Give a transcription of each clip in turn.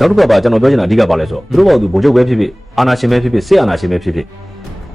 နောက်တစ်ခါပါကျွန်တော်ပြောချင်တာအဓိကပါလဲဆိုတော့သူတို့ဘောသူဗိုလ်ချုပ်ပဲဖြစ်ဖြစ်အာဏာရှင်ပဲဖြစ်ဖြစ်စစ်အာဏာရှင်ပဲဖြစ်ဖြစ်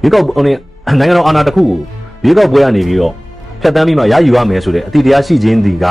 ရွေးကောက်ဟိုနေနိုင်ငံတော်အာဏာတစ်ခုကိုရွေးကောက်ပွဲကနေပြီးတော့ဖျက်ဆီးပြီးမှရယူရမယ်ဆိုတဲ့အတိတရားရှိခြင်းဒီက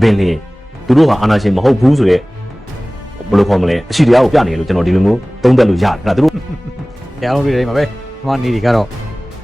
ပင်လျင်သူတို့ဟာအာဏာရှင်မဟုတ်ဘူးဆိုတဲ့ဘယ်လိုခေါ်မလဲအရှိတရားကိုပြနေတယ်လို့ကျွန်တော်ဒီလိုမျိုးသုံးသပ်လို့ရတယ်အဲ့ဒါသူတို့။တရားလုံးတွေတိုင်းမှာပဲဒီမှာနေတွေကတော့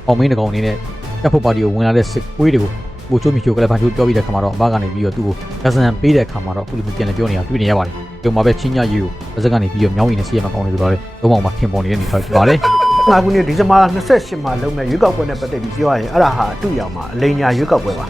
အောင်မင်းတကောင်အနေနဲ့တပ်ဖို့ပါတီကိုဝင်လာတဲ့စစ်ကွေးတွေကို ကိုချိုးမြချိုးကလည်းဘာချိုးပြောပြီးတဲ့ခါမှာတော့အဘကနေပြီးတော့သူ့ကိုကစံပေးတဲ့ခါမှာတော့အခုလိုမျိုးပြန်လည်ပြောနေတာတွေ့နေရပါတယ်။ဒီမှာပဲချင်းညယူကိုပါဇက်ကနေပြီးတော့မြောင်းရည်နဲ့စီးရမှာကောင်းနေဆိုတော့လေလုံးဝမှထင်ပေါ်နေတဲ့အနေထားဖြစ်ပါတယ်။ငါခုနှစ်ဒီဇင်ဘာ28မှာလုံးမဲ့ရွေးကောက်ပွဲနဲ့ပတ်သက်ပြီးပြောရရင်အဲ့ဒါဟာအတူရောင်မှာအလိညာရွေးကောက်ပွဲပါ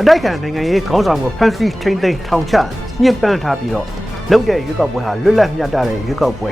အတိုက်ခံနိုင်ငံရေးခေါင်းဆောင်ကိုဖန်ဆီးထိန်းသိမ်းထောင်ချညှစ်ပန်းထားပြီးတော့လုပ်တဲ့ရွေးကောက်ပွဲဟာလွတ်လပ်မျှတတဲ့ရွေးကောက်ပွဲ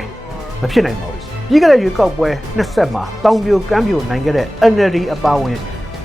မဖြစ်နိုင်ပါဘူးပြီးခဲ့တဲ့ရွေးကောက်ပွဲ20မှာတောင်ပြိုကမ်းပြိုနိုင်ခဲ့တဲ့ NLD အပါအဝင်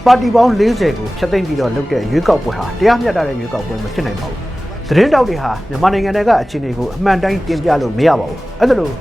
ပါတီပေါင်း40ကိုဖျက်သိမ်းပြီးတော့လုပ်တဲ့ရွေးကောက်ပွဲဟာတရားမျှတတဲ့ရွေးကောက်ပွဲမဖြစ်နိုင်ပါဘူးသတင်းတောက်တွေဟာမြန်မာနိုင်ငံတွေကအခြေအနေကိုအမှန်တိုင်းတင်ပြလို့မရပါဘူးအဲ့ဒါလို့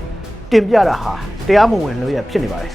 တင်ပြတာဟာတရားမဝင်လို့ရဖြစ်နေပါတယ်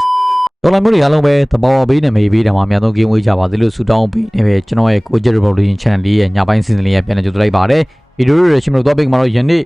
ဒေါ်လာမျိုးတွေအားလုံးပဲသဘောပေးနေမေးပေးတယ်မှာအများဆုံးကင်းဝေးကြပါသေးလို့ဆုတောင်းပေးနေပဲကျွန်တော်ရဲ့ကိုဂျက်ရီဘော်လူရှင် channel လေးရဲ့ညပိုင်းစီစဉ်လေးရဲ့ပြန်လည်ကြိုဆိုလိုက်ပါတယ်ဗီဒီယိုတွေရှင်မလို့တော့ပေးမှာတော့ယနေ့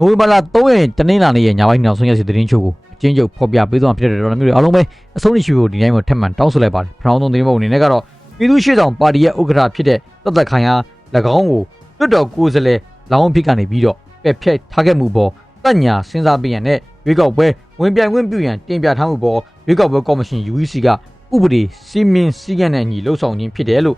နိုဝင်ဘာလ3ရက်တနင်္လာနေ့ရဲ့ညပိုင်းနောက်ဆုံးရက်စီသတင်းချုပ်ကိုအချင်းချုပ်ဖော်ပြပေးသွားမှာဖြစ်တဲ့ဒေါ်လာမျိုးတွေအားလုံးပဲအဆုံးရှိဖို့ဒီတိုင်းမှာထပ်မံတောင်းဆိုလိုက်ပါတယ်ဖရောင်းသုံးသတင်းပုံအနေနဲ့ကတော့ပြည်သူ့ရှေ့ဆောင်ပါတီရဲ့ဥက္ကဋ္ဌဖြစ်တဲ့သက်သက်ခိုင်ဟာ၎င်းကိုလွတ်တော်ကိုယ်စားလှယ်လောင်းဖြစ်ကနေပြီးတော့ပယ်ဖျက်ထားခဲ့မှုပေါ်တက်ညာစဉ်းစားပေးရန်နဲ့ရွေးကောက်ပွဲဝင်ပြိုင်ခွင့်ပြုရန်တင်ပြထားမှုပေါ်ရွေးကောက်ပွဲကော်မရှင် UEC ကဥပဒေစီမင်းစည်းကမ်းနဲ့အညီလှုပ်ဆောင်ခြင်းဖြစ်တယ်လို့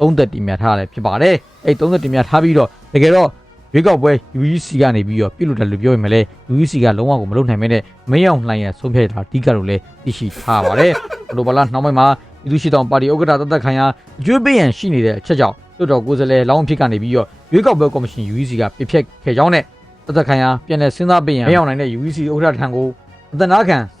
သုံးသက်တင်ပြထားရတယ်ဖြစ်ပါတယ်။အဲ့သုံးသက်တင်ပြထားပြီးတော့တကယ်တော့ ရွေးကောက်ပွဲ UEC ကနေပြီးတော့ပြုလုပ်တယ်လို့ပြောရင်လည်း UEC ကလုံးဝကိုမလုပ်နိုင်မဲနဲ့မင်းအောင်လှိုင်ရဆုံးဖြတ်တာအဓိကလို့လည်းသိရှိထားပါတယ်။ဘလိုပါလားနောက်ပိုင်းမှာပြည်သူ့ရှိတောင်ပါတီဥက္ကဋ္ဌတသက်ခိုင်ဟာအကျွေးပေးရန်ရှိနေတဲ့အချက်ကြောင့်လွှတ်တော်ကိုယ်စားလှယ်လောင်းဖြစ်ကနေပြီးတော့ရွေးကောက်ပွဲကော်မရှင် UEC ကပြစ်ဖျက်ခဲ့ကြောင်းနဲ့တသက်ခိုင်ဟာပြန်လည်စဉ်းစားပေးရန်မင်းအောင်လှိုင်နဲ့ UEC ဥက္ကဋ္ဌထံကိုအသနာခံ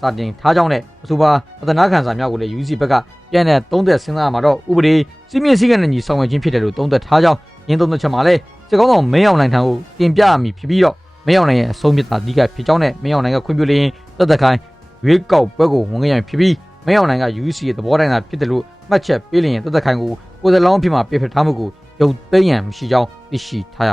စာတင်ထားကြောင်းနဲ့အဆိုပါအသနာခံစာများကိုလည်း UC ဘက်ကပြန်တဲ့သုံးသက်စဉ်းစားရမှာတော့ဥပဒေစီမင်းစည်းကမ်းနဲ့ညီဆောင်ရွက်ခြင်းဖြစ်တယ်လို့သုံးသက်ထားကြောင်းရင်းသုံးသက်ချက်မှာလည်း စစ်ကောင်းဆောင်မင်းအောင်လှိုင်ထံကိုတင်ပြရမည်ဖြစ်ပြီးတော့မင်းအောင်လှိုင်ရဲ့အဆုံးဖြတ်တာအဓိကဖြစ်ကြောင်းနဲ့မင်းအောင်လှိုင်ကခွင့်ပြုလျင်သက်သက်ခိုင်ရွေးကောက်ပွဲကိုဝင်ခဲ့ရန်ဖြစ်ပြီးမင်းအောင်လှိုင်က UC ရဲ့သဘောတိုင်းသာဖြစ်တယ်လို့မှတ်ချက်ပေးလျင်သက်သက်ခိုင်ကိုကိုယ်စားလောင်းဖြစ်မှာပြဖြစ်ထားမှုကိုရုပ်သိမ်းရန်မရှိကြောင်းသိရှိထားရ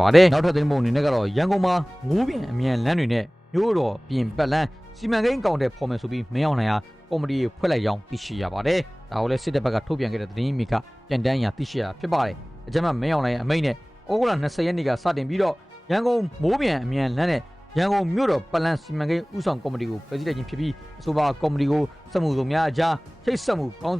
ပါတယ်နောက်ထပ်သတင်းပုံအနေနဲ့ကတော့ရန်ကုန်မှာငိုးပြင်အမြန်လမ်းတွေနဲ့မြို့တော်ပြင်ပတ်လန်းစီမံကိန်းကောင်တဲ့ဖော်မယ်ဆိုပြီးမင်းအောင်လှိုင်ဟာကော်မတီကိုဖွဲ့လိုက်ကြောင်းသိရှိရပါတယ်။ဒါကိုလည်းစစ်တပ်ဘက်ကထုတ်ပြန်ခဲ့တဲ့သတင်းမီကပြန်တန်းရသိရှိရတာဖြစ်ပါတယ်။အကြမ်းဖက်မင်းအောင်လှိုင်ရဲ့အမိန့်နဲ့ ဩဂုတ်လ20ရက်နေ့ကစတင်ပြီးတော့ရန်ကုန်မိုးပြန်အမြန်လမ်းနဲ့ရန်ကုန်မြို့တော်ပလန်စီမံကိန်းဥဆောင်ကော်မတီကိုဖွဲ့စည်းလိုက်ခြင်းဖြစ်ပြီးအဆိုပါကော်မတီကိုစက်မှုစုံများအကြားချိတ်ဆက်မှုကောင်း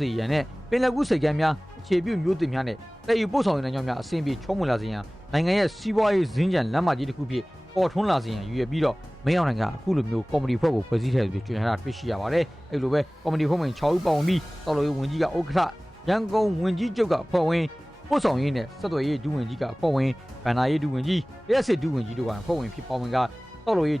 စီရန်နဲ့ပင်လယ်ကူးစိတ်ကမ်းများအခြေပြုမျိုးတင်များနဲ့တည်ယူပို့ဆောင်ရေးနိုင်ကြောင်းများအဆင်ပြေချုံးမွေလာစေရန်နိုင်ငံရဲ့စီးပွားရေးဇင်းကြံလမ်းမကြီးတစ်ခုဖြစ်ပေါ်ထွန်းလာစေရန်ရည်ရွယ်ပြီးတော့မင်းအောင်နိုင်ကအခုလိုမျိုးကော်မတီဖွဲ့ကိုဖွဲ့စည်းထည့်ပြီးကျွမ်းထားတာတွေ့ရှိရပါတယ်။အဲ့လိုပဲကော်မတီဖွဲ့ဝင်6ဦးပါဝင်ပြီးတော်လိုရေးဝင်ကြီးကဥက္ကဋ္ဌရန်ကုန်ဝင်ကြီးချုပ်ကအဖွဲ့ဝင် ပို့ဆောင်ရေးနဲ့ဆက်သွယ်ရေးဒုဝင်ကြီးကအဖွဲ့ဝင်ဗန္နာရေးဒုဝင်ကြီးရက်စစ်ဒုဝင်ကြီးတို့ကအဖွဲ့ဝင်ဖြစ်ပါဝင်ကတော်လိုရေး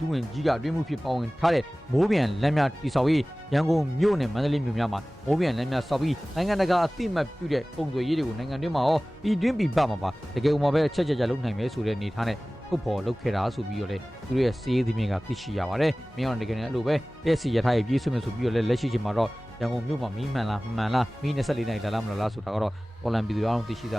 ဒုဝင်ကြီးကတွင်းမှုဖြစ်ပါဝင်ထားတဲ့မိုးပြန်လမ်းများတိဆောက်ရေးရန်ကုန်မြို့နဲ့မန္တလေးမြို့များမှာမိုးပြန်လမ်းများဆောက်ပြီးနိုင်ငံတကာအသိအမှတ်ပြုတဲ့ပုံသွေးရေးတွေကိုနိုင်ငံတွင်းမှာရောပြည်တွင်းပြည်ပမှာပါတကယ်ဥမှာပဲအချက်ချက်ကြလုပ်နိုင်မယ်ဆိုတဲ့အနေထားနဲ့ထုတ်ဖော်လုပ်ခဲ့တာဆိုပြီးတော့လေသူတို့ရဲ့စီးရေးသမီးကသိရှိရပါတယ်။မင်းအောင်တကယ်လည်းအဲ့လိုပဲတဲ့စီရထားရေးပြေးဆွမယ်ဆိုပြီးတော့လည်းလက်ရှိချိန်မှာတော့ရန်ကုန်မြို့မှာမီးမှန်လားမမှန်လားမီး24နိုင်လာလားမလာလားဆိုတာကတော့ ပေါ်လန်ပြည်သူအားလုံးသိရှိတာ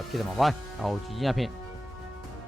ဖြစ်တယ်မှာပါ။ဒါကိုကြည်ရင်အဖြစ်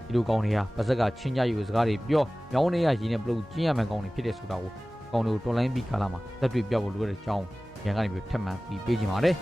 ဒီလိုကောင်းတွေကပါဇက်ကချင်းကြယူစကားတွေပြောမြောင်းနေရရင်းနဲ့ဘလို့ကျင်းရမှန်ကောင်းတွေဖြစ်တယ်ဆိုတာကိုကောင်းတွေကိုတော်လိုင်းပြီးခါလာမှာလက်တွေ့ပြဖို့လိုတဲ့အကြောင်းရန်ကနေပြီးထပ်မံပြီးပေးခြင်းပါတယ်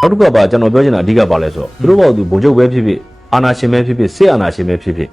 နောက်တစ်ခါပါကျွန်တော်ပြောချင်တာအဓိကပါလဲဆိုတော့သူတို့ဘောသူဗိုလ်ချုပ်ပဲဖြစ်ဖြစ်အာဏာရှင်ပဲဖြစ်ဖြစ်စစ်အာဏာရှင်ပဲဖြစ်ဖြစ်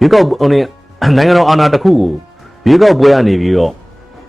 ရွေးကောက်ဟိုနေနိုင်ငံတော်အာဏာတစ်ခုကိုရွေးကောက်ပွဲကနေပြီးတော့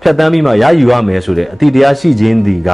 ဖျက်ဆီးပြီးမှရယူရမယ်ဆိုတဲ့အတိတရားရှိခြင်းဒီက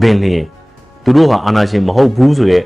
ပင်လျင်သူတို့ဟာအာဏာရှင်မဟုတ်ဘူးဆိုတဲ့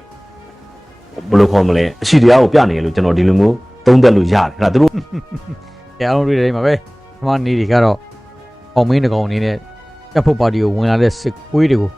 ဘယ်လိုခေါ်မလဲအရှိတရားကိုပြနေတယ်လို့ကျွန်တော်ဒီလိုမျိုးသုံးသပ်လို့ရတယ်အဲ့ဒါသူတို့။တရားလုံးတွေတိုင်းမှာပဲဒီမှာနေတွေကတော့အောင်မင်းတကောင်အနေနဲ့တပ်ဖို့ပါတီကိုဝင်လာတဲ့စစ်ကွေးတွေကို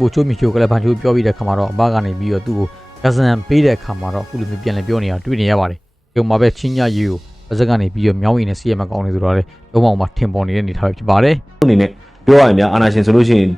ကိုချိုးမြချိုးကလည်းဘာချိုးပြောပြီးတဲ့ခါမှာတော့အဘကနေပြီးတော့သူ့ကိုကစံပေးတဲ့ခါမှာတော့အခုလိုမျိုးပြန်လည်ပြောနေတာတွေ့နေရပါတယ်။ဒီမှာပဲချင်းညယူကိုပါဇက်ကနေပြီးတော့မြောင်းရည်နဲ့စီးရမှာကောင်းနေဆိုတော့လေလုံးဝမှထင်ပေါ်နေတဲ့အနေထားပဲဖြစ်ပါတယ်အနေနဲ့ပြောရရင်များအာဏာရှင်ဆိုလို့ရှိရင်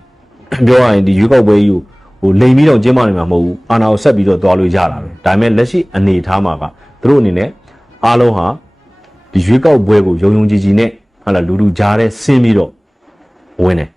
ပြောရရင်ဒီရွေးကောက်ပွဲကြီးကို ဟိုလိမ်ပြီးတော့ကျင်းပနေမှာမဟုတ်ဘူးအာဏာကိုဆက်ပြီးတော့သွားလို့ရတာပဲဒါပေမဲ့လက်ရှိအနေအထားမှာကသူတို့အနေနဲ့အားလုံးဟာဒီရွေးကောက်ပွဲကိုယုံယုံကြည်ကြည်နဲ့ဟာလာလူလူကြားတဲ့ဆင်းပြီးတော့ဝင်တယ်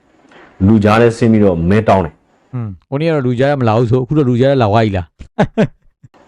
လူကြားတဲ့ဆင်းပြီးတော့မဲတောင်းတယ် ။ဟွန်းဟိုနေ့ကတော့လူကြားရမလာဘူးဆိုအခုတော့လူကြားရလာဝါကြီးလား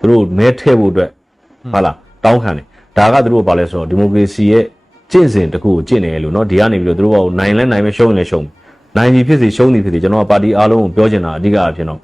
သူတို့မဲထည့်ဖို့အတွက်ဟာလာတောင်းခံတယ်ဒါကသူတို့ကဘာလဲဆိုတော့ဒီမိုကရေစီရဲ့ ကျင့်စဉ်တစ်ခုကိုကျင့်နေရလို့เนาะဒီကနေပြီးတော့သူတို့ကနိုင်လဲနိုင်မယ်ရှုံးရင်လဲရှုံးမယ် နိုင်ပြီဖြစ်စီရှုံးသည်ဖြစ်စီကျွန်တော်ကပါတီအားလုံးကိုပြောချင်တာအဓိကအဖြစ်တော့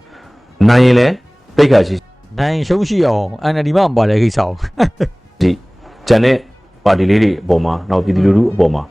နိုင်ရင်လဲပိတ်ခါရှိနိုင်ရှုံးရှိအောင် NLD မှမပါတဲ့ကိစ္စအောင်ဒီဂျန်တဲ့ပါတီလေးတွေအပေါ်မှာနောက်ပြည်သူလူထုအပေါ်မှာ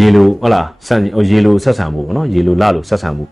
ရေလိုဟုတ်လားစံဟိုရေလိုဆက်ဆံဖို့ပေါ့နော်ရေလိုလာလို့ဆက်ဆံဖို့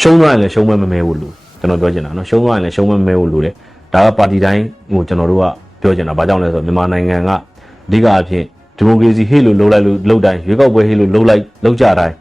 ရှုံးသွားရင်လည်းရှုံးမဲမမဲဖို့လို့ကျွန်တော်ပြောချင်တာနော်ရှုံးသွားရင်လည်းရှုံးမဲမမဲဖို့လို့လေဒါကပါတီတိုင်းဟိုကျွန်တော်တို့ကပြောချင်တာဘာကြောင့်လဲဆိုတော့မြန်မာနိုင်ငံကအဓိကအဖြစ်ဒီမိုကရေစီဟေ့လို့လှုပ်လိုက်လို့လှုပ်တိုင်းရွေးကောက်ပွဲဟေ့လို့လှုပ်လိုက်လှုပ်ကြတိုင်း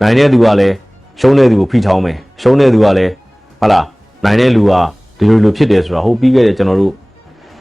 နိုင်တဲ့သူကလည်းရှုံးတဲ့သူကိုဖိချောင်းမယ်ရှုံးတဲ့သူကလည်းဟုတ်လားနိုင်တဲ့လူကဒီလိုလိုဖြစ်တယ်ဆိုတာဟိုပြီးခဲ့တဲ့ကျွန်တော်တို့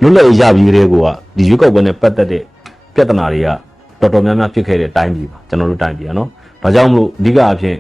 လွတ်လပ်ရေးရပြီးကလေးကဒီရွေးကောက်ပွဲနဲ့ပတ်သက်တဲ့ပြဿနာတွေကတော်တော်များများဖြစ်ခဲ့တဲ့တိုင်းပြည်ပါကျွန်တော်တို့တိုင်းပြည်ကနော်။ဒါကြောင့်မလို့အဓိကအဖြစ်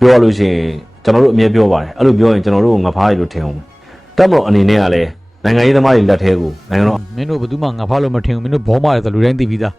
ပြောရလို့ရှိရင်ကျွန်တော်တို့အမြဲပြောပါတယ်အဲ့လိုပြောရင်ကျွန်တော်တို့ငါဖားရလို့ထင်အောင်။တက်မလို့အနေနဲ့ကလည်းနိုင်ငံရေးသမားတွေလက်ထဲကိုနိုင်ငံတော်မင်းတို့ဘယ်သူမှငါဖားလို့မထင်ဘူးမင်းတို့ဘောမတယ်ဆိုလူတိုင်းသိပြီးသား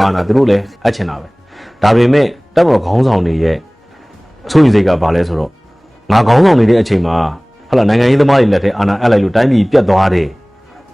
အာဏာသူတို့လည်းအပ်ချင်တာပဲ။ဒါပေမဲ့ တက်မလို့ခေါင်းဆောင်တွေရဲ့ဆိုရင်စိတ်ကဘာလဲဆိုတော့ငါခေါင်းဆောင်နေတဲ့အချိန်မှာဟလာနိုင်ငံရေးသမားတွေလက်ထဲအာဏာအပ်လိုက်လို့တိုင်းပြည်ပြတ်သွားတယ်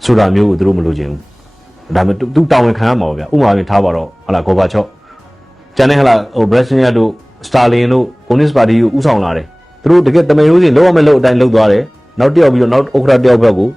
ဆိုတာမျိုးကိုသူတို့မလိုချင်ဘူးဒါပေမဲ့သူတာဝန်ခံရမှာပါဗျာဥပမာပြင်ထားပါတော့ဟလာဂေါ်ဘာချော့ကျန်တဲ့ဟလာဟိုဘရက်စနီယာတို့စတာလင်တို့ကွန်မြူနစ်ပါတီကိုဥဆောင်လာတယ်သူတို့တကယ်တမန်ရိုးစင်လောက်ရမယ့်လို့အတိုင်းလောက်သွားတယ်နောက်တစ်ယောက်ပြီးတော့နောက်ဥက္ကဋ္ဌတစ်ယောက်ဘက်ကို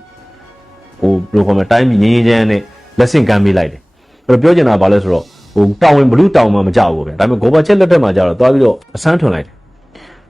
ဟိုဘယ်လိုခေါ်မလဲတိုင်းပြည်ငင်းငင်းချမ်းနဲ့လက်ဆင့်ကမ်းပေးလိုက်တယ်အဲ့တော့ပြောချင်တာဘာလဲဆိုတော့ ဟိုတာဝန်ဘလူးတာဝန်မှမကြောက်ဘူးဗျာဒါပေမဲ့ဂေါ်ဘာချက်လက်ထက်မှာကျတော့သွားပြီးတော့အစမ်းထွန်လိုက်တယ်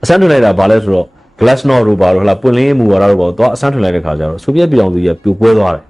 အစမ်းထွန်လိုက်တာဘာလဲဆိုတော့ Glasnost တို့ဘာလို့ဟလာပွင့်လင်းမူဝါဒတို့ဘာလို့သွားအစမ်းထွန်လိုက်တဲ့ခါကျတော့ဆိုဗီယက်ပြည်အောင်စုကြီးကပြိုကွဲသွားတယ်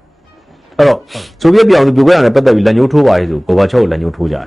အဲ့တော့ဆိုဗီယက်ပြောင်သူပြိုကွဲတာနဲ့ပတ်သက်ပြီးလက်ညှိုးထိုးပါရေးဆိုဂိုဘာချော့ကိုလက်ညှိုးထိုးကြတယ်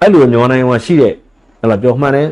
အဲ့လိုမြန်မာနိုင်ငံမှာရှိတဲ့ဟလာပြောမှန်တယ်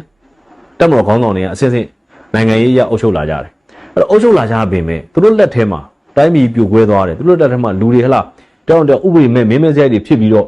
တက်မတော်ခေါင်းဆောင်တွေကအစစ်စစ်နိုင်ငံရေးရအုပ်ချုပ်လာကြတယ်အဲ့တော့အုပ်ချုပ်လာကြပေမဲ့သူတို့လက်ထဲမှာတိုင်းပြည်ပြိုကွဲသွားတယ်သူတို့လက်ထဲမှာလူတွေဟလာတောင်းတောင်းဥပဒေမဲ့မင်းမဲစရိုက်တွေဖြစ်ပြီးတော့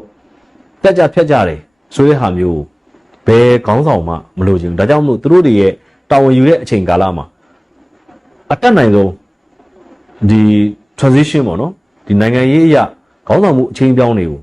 တက်ကြဖြတ်ကြတယ်ဆိုတဲ့ဟာမျိုးဘယ်ခေါင်းဆောင်မှမလိုချင်ဘူးဒါကြောင့်မလို့သူတို့တွေရဲ့တာဝန်ယူတဲ့အချိန်ကာလမှာအတက်နိုင်ဆုံးဒီ transition ပေါ့နော်ဒီနိုင်ငံရေးအရာခေါင်းဆောင်မှုအချင်းပြောင်းတွေကို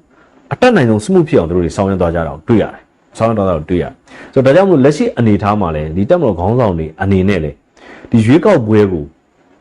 အတက်နိုင်ဆုံးစမှုဖြစ်အောင်တို့တွေဆောင်ရွက်သွားကြတာကိုတွေ့ရတယ်။ဆောင်ရွက်သွားတာကိုတွေ့ရတယ်။ဆိုတော့ဒါကြောင့်မို့လက်ရှိအနေအထားမှာလည်းဒီတက်မတော်ခေါင်းဆောင်တွေအနေနဲ့လည်းဒီရွေးကောက်ပွဲကို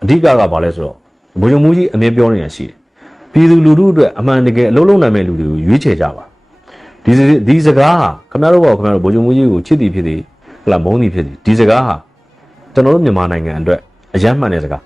အဓိကကဘာလဲဆိုတော့ဘုံညမူကြီးအမြဲပြောနေတာရှိတယ်။ပြည်သူလူထုအတွက်အမှန်တကယ်အလုံးလုံးနိုင်မဲ့လူတွေကိုရွေးချယ်ကြပါ။ ဒီစဒီစကားဟာခင်ဗျားတို့ဘောခင်ဗျားတို့ဘုံညမူကြီးကိုချစ်တီဖြစ်သည်ဟလာမုန်းသည်ဖြစ်သည်ဒီစကားဟာကျွန်တော်တို့မြန်မာနိုင်ငံအတွက်အယမ်းမှန်တဲ့စကား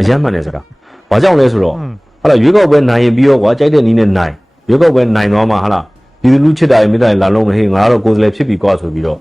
အယမ်းမှန်တဲ့စကား။ဘာကြောင့်လဲဆိုတော့ဟာလာရွေးကောက်ပွဲနိုင်ရင်ပြီးတော့ကွာကြိုက်တဲ့နီးနဲ့နိုင်ရွေးကောက်ပွဲနိုင်သွားမှာဟာလာဒီလူချစ်တာရင်မိသားလာလုံးမဟေးငါတော့ကိုယ်စလဲဖြစ်ပြီးကွာဆိုပြီးတော့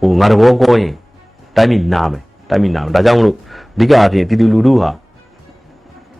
ဟိုငါတဘောကောရင်တိုင်းပြည်နာမယ်တိုင်းပြည်နာမယ်ဒါကြောင့်မလို့အဓိကအဖြစ်ပြည်သူလူထုဟာ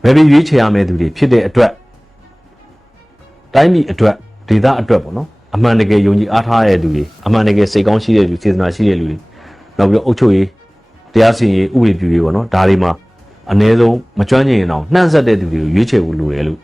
ဘယ်ပြီးရွေးချယ်ရမယ့်သူတွေဖြစ်တဲ့အတွက်တိုင်းပြည်အတွက်ဒေသအတွက်ပေါ့နော် အမှန်တကယ်ယုံကြည်အားထားရတဲ့သူတွေအမှန်တကယ်စိတ်ကောင်းရှိတဲ့လူစေတနာရှိတဲ့လူတွေနောက်ပြီးတော့အုပ်ချုပ်ရေးတရားစီရင်ရေးဥပဒေပြုရေးပေါ့နော်ဒါတွေမှာ အ ਨੇ ဆုံးမကျွမ်းကျင်ရင်တော့နှံ့ဆက်တဲ့သူတွေကိုရွေးချယ်ဖို့လိုတယ်လို့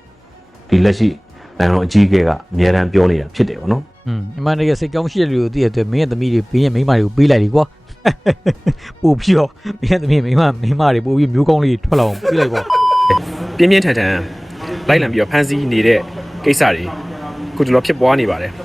ဒီလက်ရှိနိုင်ငံတော်အကြီးအကဲကအများတမ်းပြောနေတာဖြစ်တယ်ဗောနော် อืมအမှန်တကယ်စိတ်ကောင်းရှိတဲ့လူကိုသိရတဲ့မင်းရဲ့သမီးတွေဘေးရဲ့မိန်းမတွေကိုပေးလိုက်လေကွာ ပို့ပြီးတော့မင်းရဲ့သမီးမိန်းမမိန်းမတွေပို့ပြီးမျိုးကောင်းလေးထွက်လာအောင်ပေးလိုက်ကွာ ပြင်းပြင်းထန်ထန်လိုက်လံပြီးတော့ဖန်ဆီးနေတဲ့ကိစ္စတွေခုတလောဖြစ်ပွားနေပါတယ်အော်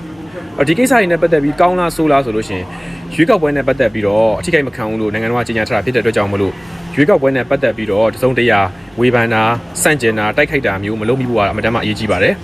ဒီကိစ္စတွေနဲ့ပတ်သက်ပြီးကောင်းလားဆိုးလားဆိုလို့ရှိရင်ရွေးကောက်ပွဲနဲ့ပတ်သက်ပြီးတော့အထိကိမခံဘူးလို့နိုင်ငံတော်ကကြေညာထားတာဖြစ်တဲ့အတွက်ကြောင့်မလို့ရွေးကောက်ပွဲနဲ့ပတ်သက်ပြီးတော့တစုံတရာဝေဖန်တာစန့်ကျင်တာတိုက်ခိုက်တာမျိုးမလုပ်မိဘူးကအမှန်တမ်းမှအရေးကြီးပါတယ်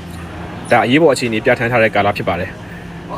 ဒါအရေးပေါ်အခြေအနေပြဋ္ဌာန်းထားတဲ့ကာလဖြစ်ပါတယ်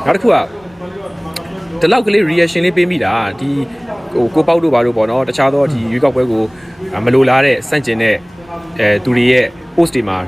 နောက်တစ်ခုကဒီလောက်ကလေး reaction လေးပေးမိတာဒီဟိုကိုပေါက်တို့ဘာတို့ပေါ့နော်တခြားသောဒီရွေးကောက်ပွဲကိုမလိုလားတဲ့စန့်ကျင်တဲ့အဲသူတွေရဲ့ post တွေမှာ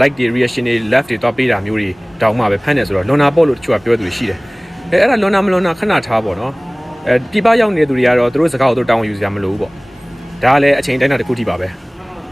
like တွေ reaction တွေ left တွေတော့ပေးတာမျိုးတွေတောင်းမှပဲဖမ်းတယ်ဆိုတော့လွန်နာပေါ့လို့တချို့ကပြောသူတွေရှိတယ်အဲအဲ့ဒါလွန်နာမလွန်နာခဏထားပေါ့နော်အဲပြပရောက်နေတဲ့သူတွေကတော့သူတို့စကားကိုသူတို့တောင်းယူစရာမလိုဘူးပေါ့ဒါကလည်းအချိန်တိုင်းတာတစ်ခုထိပါပဲ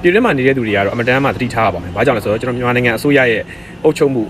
ပြည်တွင်းမှာနေတဲ့သူတွေကတော့အမတန်မှသတိထားရပါမယ်ဘာကြောင့်လဲဆိုတော့ကျွန်တော်မြန်မာနိုင်ငံအစိုးရရဲ့အုပ်ချုပ်မှု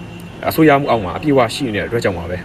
အစိုးရမှုအောက်မှာအပြည့်အဝရှိနေတဲ့အတွက်ကြောင့်ပါပဲ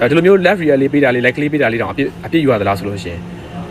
အဲဒီလိုမျိုး left real လေးပေးတာလေး like ကလေးပေးတာလေးတောင်အပြစ်အပြစ်ယူရသလားဆိုလို့ရှိရင်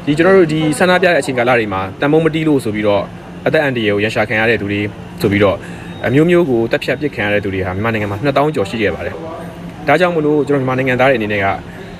ဒီကျွန်တော်တို့ဒီဆန္ဒပြတဲ့အချိန်ကာလတွေမှာတန်မုံမတီးလို့ဆိုပြီးတော့အသက်အန္တရာယ်ကိုရန်ရှာခံရတဲ့သူတွေဆိုပြီးတော့ အမျိုးမျိုးကိုတက်ဖြတ်ပစ်ခံရတဲ့သူတွေဟာမြန်မာနိုင်ငံမှာ2000ကျော်ရှိခဲ့ပါတယ်။ဒါကြောင့်မလို့ကျွန်တော်မြန်မာနိုင်ငံသားတွေအနေနဲ့က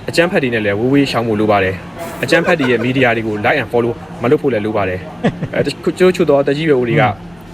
အကြမ်းဖက်တွေနဲ့လည်းဝေးဝေးရှောင်ဖို့လိုပါတယ်။အကြမ်းဖက်တွေရဲ့ media တွေကို like and follow မလုပ်ဖို့လည်းလိုပါတယ်။အဲကျိုးချွတ်တော့တကြီးရွယ်ဦးတွေကရည်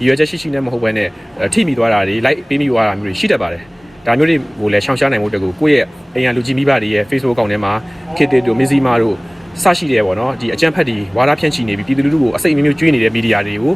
ရွယ်ချက်ရှိရှိနဲ့မဟုတ်ဘဲနဲ့ထိမိသွားတာတွေ like ပေးမိသွားတာမျိုးတွေရှိတတ်ပါတယ်။ဒါမျိုးတွေကိုလည်းရှောင်ရှားနိုင်ဖို့အတွက်ကိုကိုယ့်ရဲ့အိမ်ရလူကြီးမိဘတွေရဲ့ Facebook အကောင့်ထဲမှာခေတ္တတို့မီဇီမာတို့စရှိတယ်ပေါ့နော်ဒီအကြမ်းဖက်တွေဝါဒဖြန့်ချီနေပြီးပြည်သူလူထုကိုအစိတ်အမျိုးမျိုးကျွေးနေတဲ့မီဒီယာတွေကို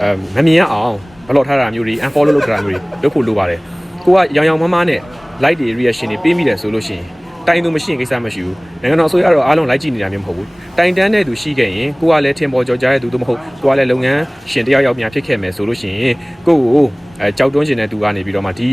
အဲမမြင်ရအောင် ဘလော့ထားတာမျိုးတွေ unfollow လုပ်ထားတာမျိုးတွေလုပ်ဖို့လိုပါတယ်ကိုကရောင်ရောင်မမနဲ့ like တွေ reaction တွေပေးမိတယ်ဆိုလို့ရှိရင်တိုင်သူမရှိရင်ကိစ္စမရှိဘူးနိုင်ငံတော်အစိုးရတော့အားလုံးလိုက်ကြည့်နေတာမျိုးမဟုတ်ဘူးတိုင်တန်းတဲ့သူရှိခဲ့ရင်ကိုကလည်းထင်ပေါ်ကြော်ကြားတဲ့သူတို့မဟုတ်ကိုကလည်းလုပ်ငန်းရှင်တယောက်ယောက်များဖြစ်ခဲ့မယ်ဆိုလို့ရှိရင်ကိုကိုအဲကြောက်တွန်းရှင်တဲ့သူကနေပြီးတော့မှဒီ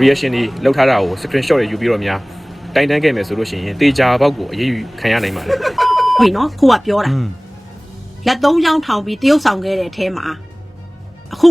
reaction တွေလောက်ထားတာကို screenshot တွေယူပြီးတော့များတိုင်တန်းခဲ့မယ်ဆိုလို့ရှိရင်တေချာဘောက်ကိုအရေးယူခံရနိုင်ပါတယ်ပြီနော်ခုကပြောတာอืมလက်သုံးချောင်းထောင်ပြီးတရုတ်ဆောင်ခဲ့တဲ့အထဲမှာအခု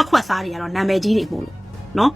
ဖက်ခွက်စားတွေကတော့နာမည်ကြီးတွေမို့လို့နော်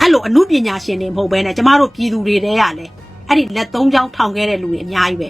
အဲ့လိုအမှုပညာရှင်တွေမဟုတ်ဘဲနဲ့ကျမတို့ပြည်သူတွေတဲရလဲအဲ့ဒီလက်သုံးချောင်းထောင်ခဲ့တဲ့လူတွေအများကြီးပဲ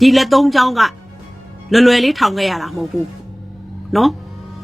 ဒီလက်သုံးချောင်းကလွယ်လွယ်လေးထောင်ခဲ့ရတာမဟုတ်ဘူးနော်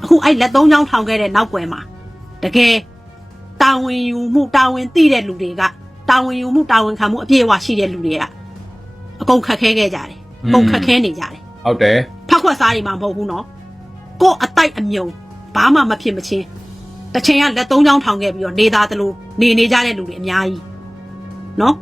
အခုအဲ့လက်သုံးချောင်းထောင်ခဲ့တဲ့နောက်ွယ်မှာတကယ်တာဝန်ယူမှုတာဝန်သိတဲ့လူတွေကတာဝန်ယူမှုတာဝန်ခံမှုအပြည့်အဝရှိတဲ့လူတွေကအကုန်ခက်ခဲခဲ့ကြတယ်အကုန်ခက်ခဲနေကြတယ်ဟုတ်တယ်ဖက်ခွက်စားရီမှာမဟုတ်ဘူးနော်ကို့အတိုက်အမြုံဘာမှမဖြစ်မချင်း တစ်ချိန်ကလက်သုံးချောင်းထောင်ခဲ့ပြီးတော့နေသားသလိုနေနေကြတဲ့လူတွေအများကြီးနော်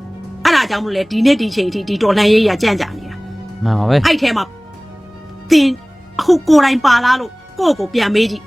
အဲ့ဒါကြောင့်မလို့လေဒီနေ့ဒီချိန်အထိဒီတော်လှန်ရေးရကြံ့ကြာနေတာမှန်ပါပဲအဲ့ထဲမှာတင်အခုကိုယ်တိုင်ပါလာလို့ကိုယ့်ကိုပြန်မေးကြည့်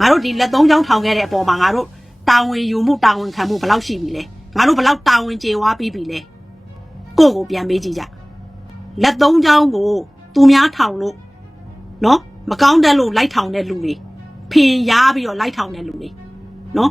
ငါတို့ဒီလက်သုံးချောင်းထောင်ခဲ့တဲ့အပေါ်မှာငါတို့တာဝန်ယူမှုတာဝန်ခံမှုဘယ်လောက်ရှိပြီလဲငါတို့ဘယ်လောက်တာဝန်ကျေဝါပြီးပြီလဲကိုယ့်ကိုပြန်မေးကြည့်ကြလက်သုံးချောင်းကိုသူများထောင်လို့နော်မကောင်းတဲ့လို့လိုက်ထောင်တဲ့လူတွေ ဖင်ရပြီးတော့လိုက်ထောင်တဲ့လူတွေနော်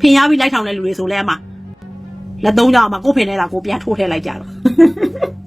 ဖင်ရပြီးလိုက်ထောင်တဲ့လူတွေဆိုလဲအမလက်သုံးချောင်းအမကိုဖင်ထဲလာကိုပြန်ထိုးထဲလိုက်ကြတော့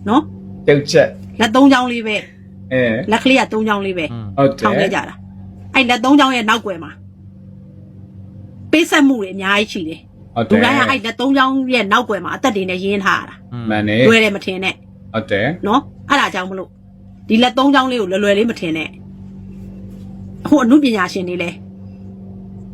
နော်တုတ်ချက်လက်သုံးချောင်းလေးပဲအဲလက်ကလေးကသုံးချောင်းလေးပဲဟုတ်တယ်ထောင်ထဲကြတာအဲ့လက်သုံးချောင်းရဲ့နောက်ွယ်မှာပေးဆက်မှုတွေအများကြီးရှိတယ်ဟုတ်တယ်လူတိုင်းကအဲ့လက်သုံးချောင်းရဲ့နောက်ွယ်မှာအသက်တွေနဲ့ရင်းထားတာမှန်တယ်တွေ့တယ်မထင်နဲ့ဟုတ်တယ်နော်အဲ့ဒါကြောင့်မလို့ဒီလက်သုံးချောင်းလေးကိုလွယ်လွယ်လေးမထင်နဲ့ အခုအမှုပညာရှင်တွေလဲ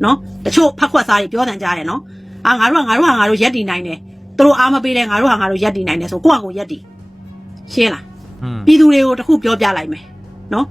နော်တချို့ဖက်ခွက်စားတွေပြောတန်ကြတယ်နော်အာငါတို့ကငါတို့ကငါတို့ရက်တည်နိုင်တယ်သူတို့အားမပေးလဲငါတို့ကငါတို့ရက်တည်နိုင်တယ်ဆိုကိုယ့်အကိုရက်တည်ရှင်းလားอืมပြည်သူတွေကိုတစ်ခုပြောပြလိုက်မယ်နော်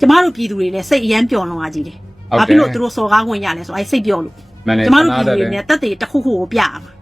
ကျမတို့ပြည်သူတွေလည်းစိတ်အယမ်းပျော်လွန်သွားကြည့်တယ်ဘာဖြစ်လို့သူတို့စော်ကားဝင်ရလဲဆိုအဲ့စိတ်ပျော်လို့မှန်တယ်ကျမတို့ပြည်သူတွေနဲ့တက်တည်တစ်ခုခုကိုပြရမှာ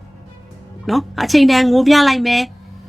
နော်အချိန်တန်ငိုပြလိုက်မယ်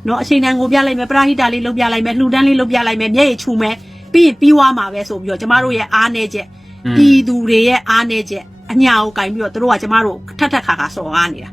နော်အချိန်တန်ငိုပြလိုက်မယ်ပရာဟိတာလေးလုပ်ပြလိုက်မယ်လှူဒန်းလေးလုပ်ပြလိုက်မယ်မျက်ရည်ချူမယ် ပြီးပြီးွားမှာပဲဆိုပြီးတော့ကျမတို့ရဲ့အားနေချက်ပြည်သူတွေရဲ့အားနေချက်အညာကိုကင်ပြီးတော့တို့ကကျမတို့ထက်ထက်ခါခါစော်ကားနေတာ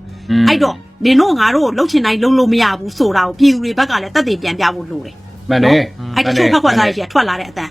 အဲ့တော့နင်တို့ငါတို့လှုပ်ချင်တိုင်းလှုပ်လို့မရဘူးဆိုတာကိုပြည်သူတွေဘက်ကလည်းတတ်သိပြန်ပြဖို့လိုတယ်မှန်တယ်အဲ့တချို့ဖက်ခွက်သားတွေထွက်လာတဲ့အတန်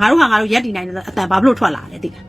ငါတို့ဟာငါတို့ရက်တည်နိုင်တဲ့အတန်ဘာလို့ထွက်လာလဲတိကအင်း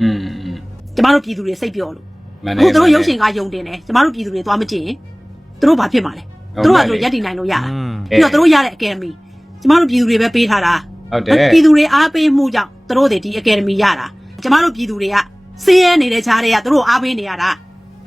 ကျမတို့ပြည်သူတွေစိတ်ပြောလို့မှန်တယ်တို့ရုပ်ရှင်ကယုံတင်တယ်ကျမတို့ပြည်သူတွေသွားမကြည့်ရင်တို့ဘာဖြစ်မှာလဲတို့ကတို့ရက်တည်နိုင်လို့ရတာပြီးတော့တို့ရတဲ့အကယ်ဒမီကျမတို့ပြည်သူတွေပဲပေးထားတာ ဟုတ်တယ်ပြည်သူတွေအားပေးမှုကြောင့်သူတို့တွေဒီအကယ်ဒမီရတာကျမတို့ပြည်သူတွေကဆင်းရဲနေတဲ့ကြားတွေကသူတို့အားပေးနေရတာ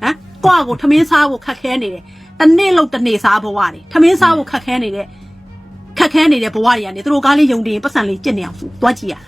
ဟမ်ကိုယ့်အကိုထမင်းစားဖို့ခက်ခဲနေတယ်တနေ့လုံးတနေ့စားဘဝတွေထမင်းစားဖို့ခက်ခဲနေတဲ့ခက်ခဲနေတဲ့ဘဝတွေကနေသူတို့ကားလေးယုံတင်ပတ်စံလေးကျင့်နေအောင်သူသွားကြည့်ရတာ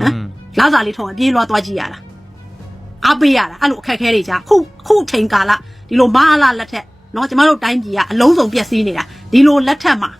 ဟမ်လာစာလေးထုံအပြေးလွှားသွားကြည့်ရတာအားပေးရတာအဲ့လိုအခက်ခဲတွေကြာခုခုချိန်ကာလဒီလိုမဟာလလက်ထက်နော်ကျမတို့တိုင်းပြည်ကအလုံးစုံပြည့်စည်နေတာဒီလိုလက်ထက်မှာ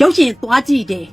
ရုပ်ရှင်သွားကြည့်တယ်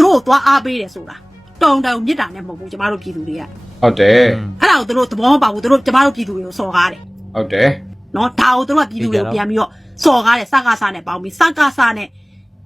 သူတို့သွားအားပေးတယ်ဆိုတာတောင်တောင်မြစ်တာနဲ့မဟုတ်ဘူးကျမတို့ပြည်သူတွေကဟုတ်တယ်အဲ့ဒါကိုသူတို့သဘောမပေါက်ဘူးသူတို့ကျမတို့ပြည်သူတွေကိုစော်ကားတယ်ဟုတ်တယ်နော်ဒါကိုသူတို့ကပြည်သူတွေကိုပြန်ပြီးတော့စော်ကားတယ်စကားစားနဲ့ပေါင်းပြီးစကားစားနဲ့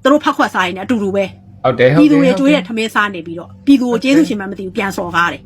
သူတို့ဖက်ခွက်စားရင်အတူတူပဲဟုတ်တယ်ဟုတ်တယ်ပြည်သူတွေတွေးရထမင်းစားနေပြီးတော့ပြည်သူကိုကျေးဇူးရှင်မှမသိဘူးပြန်စော်ကားတယ်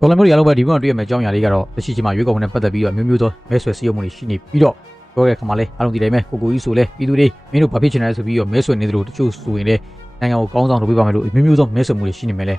တော်လမျိုးတွေအားလုံးပဲဒီဘက်တွေ့ရမယ့်အကြောင်းအရာလေးကတော့တရှိချင်မှာရွေးကောက်မှုနဲ့ပတ်သက်ပြီးတော့မျိုးမျိုးသောမဲဆွယ်စည်းရုံးမှုတွေရှိနေပြီးတော့ပြောတဲ့ခါမှာလဲအားလုံးဒီတိုင်းပဲကိုကိုကြီးဆိုလဲပြည်သူတွေမင်းတို့ဘာဖြစ်ချင်လဲဆိုပြီးတော့မဲဆွယ်နေတယ်လို့တချို့ဆိုရင်လဲ နိုင်ငံကိုကောင်းဆောင်လုပ်ပေးပါမယ်လို့မျိုးမျိုးသောမဲဆွယ်မှုတွေရှိနေမယ်လဲ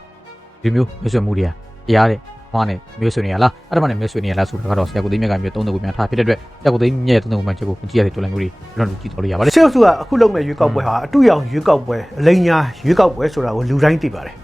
ဒီမျိုးမဲဆွယ်မှုတွေကတရားတဲ့မှားနဲ့မဲဆွယ်နေရလားအဲ့ဒါမှနဲ့မဲဆွယ်နေရလားဆိုတာကတော့ဆရာကိုသိမြတ်ကမျိုးသုံးတဲ့ကိုများထားဖြစ်တဲ့အတွက်ဆရာကိုသိမြတ်ရဲ့သုံးတဲ့ကိုမှချက်ကိုကြည့်ရတဲ့တော်လည်းမျိုးတွေကျွန်တော်တို့ကြည့်တော်လို့ရပါတယ်စစ်အုပ်စုကအခုလုပ်မဲ့ရွေးကောက်ပွဲဟာအတူရောင်ရွေးကောက်ပွဲအလိမ်ညာရွေးကောက်ပွဲဆိုတာကိုလူတိုင်းသိပါတယ်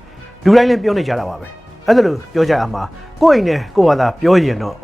လူတိုင်းလည်းပြောနေကြတာပါပဲအဲ့ဒါလို့ပြောကြရမှာကိုယ့်အိမ်နဲ့ကိုယ့်ဘာသာပြောရင်တော့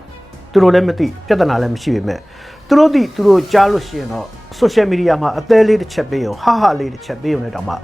သူတို့လည်းမသိပြဿနာလည်းမရှိပေမဲ့သူတို့သိသူတို့ကြားလို့ရှိရင်တော့ social media မှာအသေးလေးတစ်ချက်ပေးရုံဟာဟာလေးတစ်ချက်ပေးရုံနဲ့တောင်မှ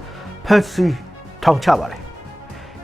ဖန်စီထောင်ချပါတယ်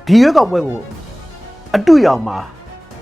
ဒီရွေးကောက်ပွဲကိုအတူရောင်မှာ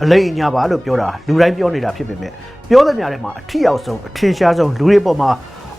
အလိမ်အညာပါလို့ပြောတာလူတိုင်းပြောနေတာဖြစ်ပေမဲ့ပြောတဲ့များထဲမှာအထီရောက်ဆုံးအထင်ရှားဆုံးလူတွေပေါ်မှာ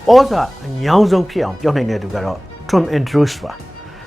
ဩဇာအညောင်းဆုံးဖြစ်အောင်ပြောနိုင်တဲ့သူကတော့ Trump Andrews ပါ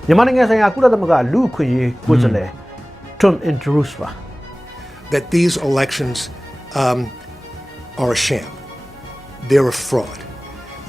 မြန်မာနိုင်ငံဆိုင်ရာကုလသမဂ္ဂလူ့အခွင့်အရေးကိုယ်စားလှယ် Trump Andrews ပါ that these elections um, are a sham. They're a fraud.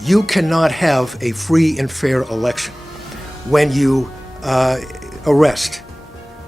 You cannot have a free and fair election when you uh, arrest,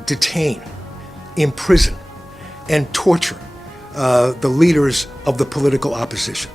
detain, imprison, and torture uh, the leaders of the political opposition.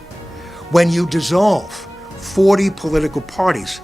when you dissolve 40 political parties,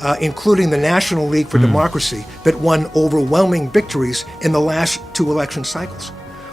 uh, including the National League for Democracy, that won overwhelming victories in the last two election cycles,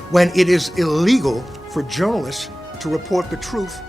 when it is illegal for journalists to report the truth.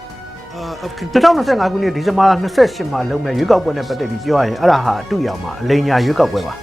2025ခုနှစ်ဒီဇင်ဘာလ28မှာလုပ်မဲ့ရွေးကောက်ပွဲနဲ့ပတ်သက်ပြီးပြောရရင်အဲ့ဒါဟာအတူရောင်မှာအလိညာရွေးကောက်ပွဲပါ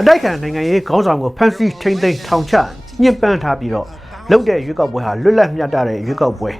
အတိုက်ခံနိုင်ငံရေးခေါင်းဆောင်ကိုဖမ်းဆီးထိန်းသိမ်းထောင်ချညှဉ်းပန်းထားပြီးတော့လုပ်တဲ့ရွေးကောက်ပွဲဟာလွတ်လပ်မျှတတဲ့ရွေးကောက်ပွဲ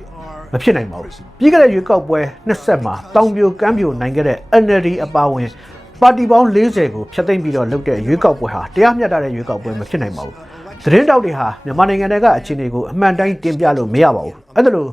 မဖြစ်နိုင်ပါဘူးပြီးခဲ့တဲ့ရွေးကောက်ပွဲ20မှာတောင်ပြိုကမ်းပြိုနိုင်ခဲ့တဲ့ NLD အပါအဝင်ပါတီပေါင်း40ကိုဖျက်သိမ်းပြီးတော့လုပ်တဲ့ရွေးကောက်ပွဲဟာတရားမျှတတဲ့ရွေးကောက်ပွဲမဖြစ်နိုင်ပါဘူးသတင်းတောက်တွေဟာမြန်မာနိုင်ငံတွေကအခြေအနေကိုအမှန်တိုင်းတင်ပြလို့မရပါဘူးအဲ့ဒါလို့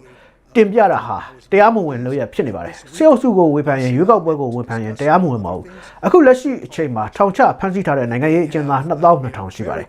တင်ပြတာဟာတရားမဝင်လို့ရဖြစ်နေပါတယ်စေအုပ်စုကိုဝေဖန်ရင်ရွေးကောက်ပွဲကိုဝေဖန်ရင်တရားမဝင်ပါဘူးအခုလက်ရှိအချိန်မှာထောင်ချဖမ်းဆီးထားတဲ့နိုင်ငံရေးအကျဉ်းသား2200ရှိပါတယ်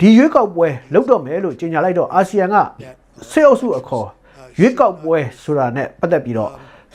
ဒီရွေးကောက်ပွဲလုပ်တော့မယ်လို့ကြေညာလိုက်တော့အာဆီယံကစေအုပ်စုအခေါ်ရွေးကောက်ပွဲဆိုတာနဲ့ပတ်သက်ပြီးတော့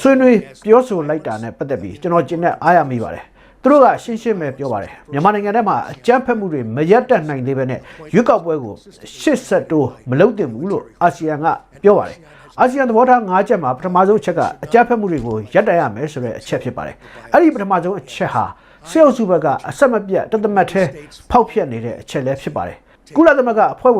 ဆွေးနွေးပြောဆိုလိုက်တာနဲ့ပတ်သက်ပြီးကျွန်တော်ကျင်တဲ့အားရမိပါတယ်သူတို့ကရှင်းရှင်းပဲပြောပါတယ်မြန်မာနိုင်ငံထဲမှာအကြမ်းဖက်မှုတွေမရက်တက်နိုင်သေးပဲနဲ့ရွေးကောက်ပွဲကိုရှစ်ဆက်တိုးမလုပ်သင့်ဘူးလို့အာဆီယံကပြောပါတယ် အာဆီယံသဘောထား၅ချက်မှာပထမဆုံးအချက်ကအကြမ်းဖက်မှုတွေကိုရပ်တန့်ရမယ်ဆိုတဲ့အချက်ဖြစ်ပါတယ်အဲ့ဒီပထမဆုံးအချက်ဟာစေအုပ်စုဘက်ကအဆက်မပြတ်တသမတ်သေးဖောက်ဖျက်နေတဲ့အချက်လည်းဖြစ်ပါတယ်ကုလသမဂ္ဂအဖွဲ့ဝ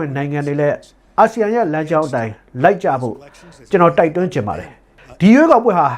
င်နိုင်ငံတွေလည်းအာဆီယံရဲ့လမ်းကြောင်းအတိုင်းလိုက်ကြဖို့ကျွန်တော်တိုက်တွန်းချင်ပါတယ်ဒီရွေးကောက်ပွဲဟာ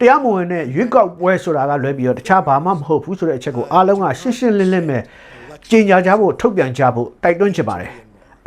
တရားမဝင်တဲ့ရွေးကောက်ပွဲဆိုတာကလွဲပြီးတော့တခြားဘာမှမဟုတ်ဘူးဆိုတဲ့အချက်ကိုအားလုံးကရှင်းရှင်းလင်းလင်းပဲကြေညာကြဖို့ထုတ်ပြန်ကြဖို့တိုက်တွန်းချင်ပါတယ်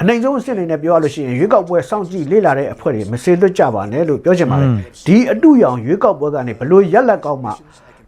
အနိုင်ဆုံးအစ်စ်အနေနဲ့ပြောရလို့ရှိရင်ရွေးကောက်ပွဲစောင့်ကြည့်လေ့လာတဲ့အဖွဲ့တွေမစေလွတ်ကြပါနဲ့လို့ပြောချင်ပါတယ်ဒီအတူရောင်ရွေးကောက်ပွဲကနေဘလို့ရက်လက်ကောင်းမှ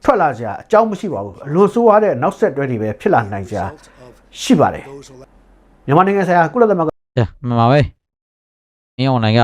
ထွက်လာကြအကြောင်းမရှိပါဘူးအလွန်ဆိုးရတဲ့နောက်ဆက်တွဲတွေပဲဖြစ်လာနိုင်ကြရှိပါတယ်မြန်မာနိုင်ငံဆိုင်ရာကုလသမဂ္ဂ။မှန်ပါပဲ။အင်းအောင်နိုင်က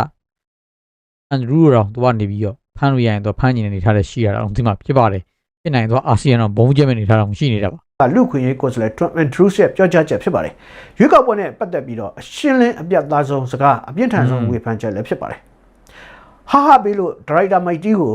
အန်ဒရူရောသူကနေပြီးတော့ဖမ်းလို့ရရင်သူဖမ်းကျင်နေထားတဲ့ရှိရတာအောင်ဒီမှာဖြစ်ပါတယ်။ဖြစ်နိုင်တော့အာဆီယံတော့ဘုံကျဲမဲ့နေထားတာရှိနေတာပါ ကလူခွင့်ရေးကိုယ်စားလှယ် Trump and Truth ရဲ့ပြောကြားချက်ဖြစ်ပါတယ်။ရွေးကောက်ပွဲနဲ့ပတ်သက်ပြီးတော့အရှင်းလင်းအပြတ်သားဆုံးစကားအပြင်းထန်ဆုံးဝေဖန်ချက်လည်းဖြစ်ပါတယ်။ဟာဟာပေးလို့ဒရိုက်တာမိုက်တီကို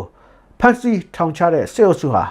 ဖန်စီထောင်ချတဲ့စေအုပ်စုဟာ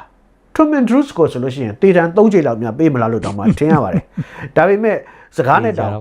Trump and Truth ကိုဆိုလို့ရှိရင်တေတံ၃ချိန်လောက်များပေးမလားလို့တောင်မှထင်ရပါတယ်။ဒါပေမဲ့စကားနဲ့တောင်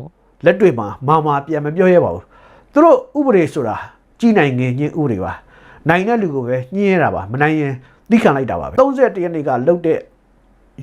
လက်တွေ့မှာမာမာပြန်မပြောရပါဘူး။သူတို့ဥပဒေဆိုတာကြီးနိုင်ငယ်ညင်းဥပဒေပါ။နိုင်တဲ့လူကိုပဲညှင်းရတာပါမနိုင်ရင်သိခံလိုက်တာပါပဲ။31ရက်နေ့ကလုတ်တဲ့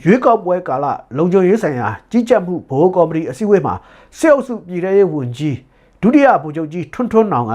ရွေးကောက်ပွဲကာလလုံခြုံရေးဆိုင်ရာကြီးကြပ်မှုဘိုးကော်မတီအစည်းအဝေးမှာစစ်အုပ်စုပြည်ထရေးဝန်ကြီးဒုတိယဗိုလ်ချုပ်ကြီးထွန်းထွန်းနောင်က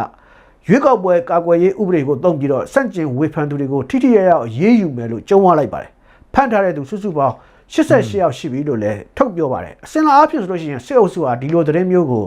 ရွေးကောက်ပွဲကာကွယ်ရေးဥပဒေကိုတုံ့ပြီးတော့စန့်ကျင်ဝေဖန်သူတွေကိုထိထိရရအရေးယူမယ်လို့ကြုံဝါလိုက်ပါတယ်ဖန်ထားတဲ့သူစုစုပေါင်း88ယောက်ရှိပြီလို့လည်းထုတ်ပြောပါတယ်အစင်လာအဖြစ်ဆိုလို့ရှိရင်စစ်အုပ်စုဟာဒီလိုသတင်းမျိုးကို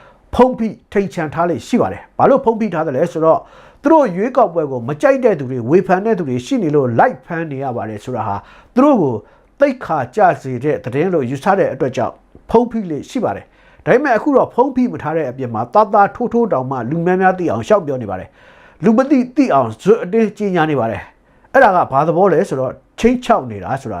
ဖုံးဖိထိန်ချန်ထားလေရှိပါတယ်ဘာလို့ဖုံးဖိထားတယ်လဲဆိုတော့သူတို့ရွေးကောက်ပွဲကိုမကြိုက်တဲ့သူတွေဝေဖန်တဲ့သူတွေရှိနေလို့လိုက်ဖမ်းနေရပါတယ်ဆိုတာဟာသူတို့ကို တိတ်ခါကြစေတဲ့သတင်းလို့ယူဆတဲ့အတွက်ကြောင့်ဖုံးဖိလေးရှိပါတယ်။ဒါပေမဲ့အခုတော့ဖုံးဖိမထားတဲ့အပြင်မှာတာတာထိုးထိုးတောင်မှလူများများသိအောင်ရှောက်ပြောနေပါတယ်။လူမသိသိအောင်ဇွတ်အတင်းကြီးညာနေပါတယ်။အဲ့ဒါကဘာသဘောလဲဆိုတော့ချင်းချောက်နေတာဆိုတာ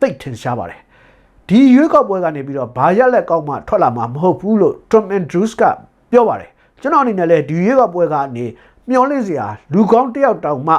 သိတ်ထင်ရှားပါတယ်။ဒီရွေးကောက်ပွဲကနေပြီးတော့ဘာရက်လက်ကောက်မှထွက်လာမှာမဟုတ်ဘူးလို့ Tom Andrews ကပြောပါတယ်။ကျွန်တော်အနေနဲ့လည်းဒီရွေးကောက်ပွဲကနေမျောလင့်စရာလူကောင်းတစ်ယောက်တောင်မှ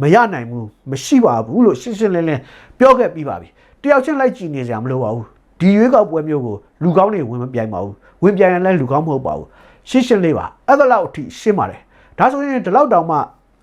မရနိုင်ဘူးမရှိပါဘူးလို့ရှင်းရှင်းလင်းလင်းပြောခဲ့ပြီးပါပြီတယောက်ချင်းလိုက်ကြည့်နေကြမလို့ပါဘူးဒီရွေးကောက်ပွဲမျိုးကိုလူကောင်းတွေဝင်မပြိုင်ပါဘူးဝင်ပြိုင်ရင်လည်းလူကောင်းမဟုတ်ပါဘူးရှင်းရှင်းလေးပါအဲ့ဒါလောက်အထိရှင်းပါတယ်ဒါဆိုရင်ဒီလောက်တောင်မှ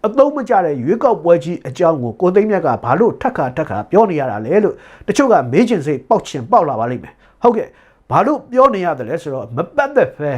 အသုံးမကျတဲ့ရွေးကောက်ပွဲကြီးအကြောင်းကိုကိုသိန်းမြတ်ကဘာလို့ထက်ခါထက်ခါပြောနေရတာလဲလို့တချို့ကမေးချင်စိတ်ပေါက်ချင်ပေါက်လာပါလိမ့်မယ်ဟုတ်ကဲ့ဘာလို့ပြောနေရတယ်လဲဆိုတော့မပတ်သက်ဖဲ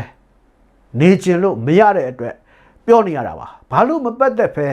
နေခြင်းလို့မရတဲ့အတွက်ပြောနေရတာပါဘာလို့မပတ်သက်ဖဲ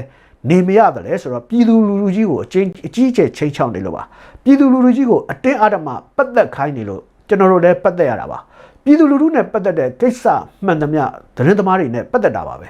နေမရတယ်လဲဆိုတော့ပြည်သူလူထုကြီးကိုအချင်းအကြီးအကျယ်ချိန်ချောက်နေလို့ပါပြည်သူလူထုကြီးကိုအတင်းအဓမ္မပတ်သက်ခိုင်းနေလို့ကျွန်တော်တို့လည်းပတ်သက်ရတာပါပြည်သူလူထုနဲ့ပတ်သက်တဲ့ကိစ္စမှန်သမျှသတင်းသမားတွေနဲ့ပတ်သက်တာပါပဲ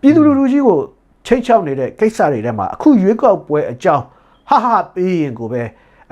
ပြည်သူလူထုကြီးကိုချိန်ချောက်နေတဲ့ကိစ္စတွေထဲမှာအခုရွေးကောက်ပွဲအကြောင်းဟာဟာပေးရင်ကိုပဲ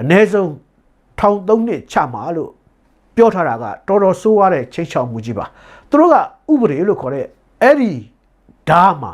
အ ਨੇ ဆုံးထောင်သုံးနှစ်ချမှာလို့ပြောထားတာကတော်တော်ဆိုးရတဲ့ချိတ်ချောင်မှုကြီးပါသူတို့ကဥပဒေလို့ခေါ်တဲ့အဲ့ဒီဓာတ်မှာ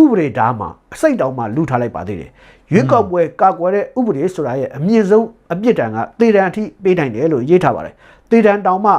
ဥပဒေဓာတ်မှာအစိတ်တောင်မှလူထားလိုက်ပါသေးတယ်ရွေးကောက်ပွဲကာကွယ်တဲ့ဥပဒေဆိုတာရဲ့အမြင့်ဆုံးအပြစ်ဒဏ်ကတေတံအထိပေးနိုင်တယ်လို့ရေးထားပါတယ်တေတံတောင်မှ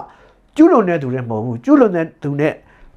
ကျူးလွန်တဲ့သူတွေမဟုတ်ဘူးကျူးလွန်တဲ့သူနဲ့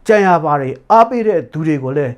ကြံရပါတွေအားပေးတဲ့သူတွေကိုလည်း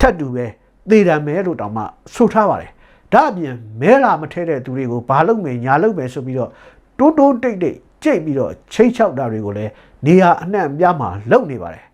ထပ်တူပဲတေတံမဲလို့တောင်မှဆိုထားပါတယ်ဒါအပြင်မဲလာမထဲတဲ့သူတွေကိုဘာလုပ်မယ်ညာလုပ်မယ်ဆိုပြီးတော့တိုးတိုးတိတ်တိတ်ကြိတ်ပြီးတော့ချိတ်ချောက်တာတွေကိုလည်းနေရာအနှံ့အပြားမှာလုပ်နေပါတယ်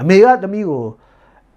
အမေကသမီးကို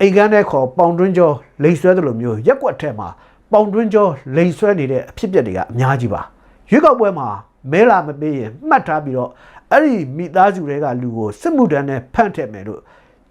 အိမ်ကန်းထဲခေါ်ပေါင်တွင်းကျော်လိန်ဆွဲတယ်လို့မျိုးရက်ကွက်ထဲမှာပေါင်တွင်းကျော်လိန်ဆွဲနေတဲ့အဖြစ်အပျက်တွေကအများကြီးပါရွေးကောက်ပွဲမှာမဲလာမပေးရင်မှတ်ထားပြီးတော့အဲ့ဒီမိသားစုတွေကလူကိုစစ်မှုထမ်းနဲ့ဖန့်ထည့်မယ်လို့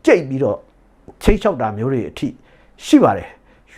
ကြိတ်ပြီးတော့ချိတ်ချောက်တာမျိုးတွေအထိရှိပါတယ်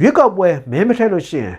ရွေးကောက်ပွဲမဲမထည့်လို့ရှိရင်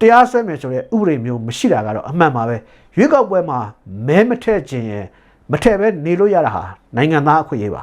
တရားစွဲမယ်ဆိုတဲ့ဥပဒေမျိုးမရှိတာကတော့အမှန်ပါပဲရွေးကောက်ပွဲမှာမဲမထည့်ခြင်းရင်မထည့်ပဲနေလို့ရတာဟာနိုင်ငံသားအခွင့်အရေးပါ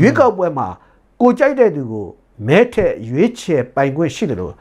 ရွေးကောက်ပွဲမှာကိုကြိုက်တဲ့သူကို မဲထည့်ရွေးချယ်ပိုင်ခွင့်ရှိတယ်လို့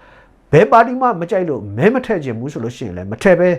ဘယ်ပါတီမှမကြိုက်လို့မဲမထည့်ခြင်းဘူးဆိုလို့ရှိရင်လည်းမထည့်ပဲ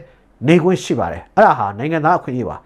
နေခွင့်ရှိပါတယ်အဲ့ဒါဟာနိုင်ငံသားအခွင့်အရေးပါ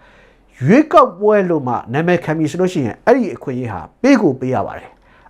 ရွေးကောက်ပွဲလို့မှနာမည်ခံပြီဆိုလို့ရှိရင်အဲ့ဒီအခွင့်အရေးဟာပေးကိုပေးရပါတယ်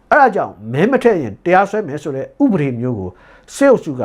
အဲ့ဒါကြောင့်မဲမထည့်ရင်တရားစွဲမယ်ဆိုတဲ့ဥပဒေမျိုးကိုစေအုပ်စုက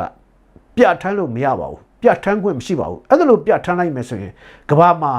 ပြဋ္ဌာန်းလို့မရပါဘူးပြဋ္ဌာန်းခွင့်မရှိပါဘူးအဲ့ဒါလို့ပြဋ္ဌာန်းလိုက်မယ်ဆိုရင်ကမ္ဘာမှာ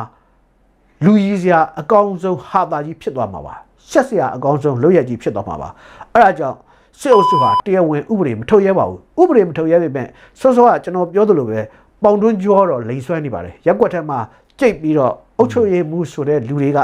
လူကြီးစရာအကောင်းဆုံးဟာတာကြီးဖြစ်သွားမှာပါရှက်စရာအကောင်းဆုံးလုပ်ရကြီးဖြစ်သွားမှာပါအဲ့ဒါကြောင့် စစ်အုပ်စုဟာတရားဝင်ဥပဒေမထုတ်ရဲပါဘူးဥပဒေမထုတ်ရဲပေမဲ့စောစောကကျွန်တော်ပြောသလိုပဲပေါင်တွန်းကြောတော့လိန်ဆွဲနေပါတယ်ရက်ကွက်ထက်မှာကြိတ်ပြီးတော့အုတ်ချုပ်ရည်မှုဆိုတဲ့လူတွေက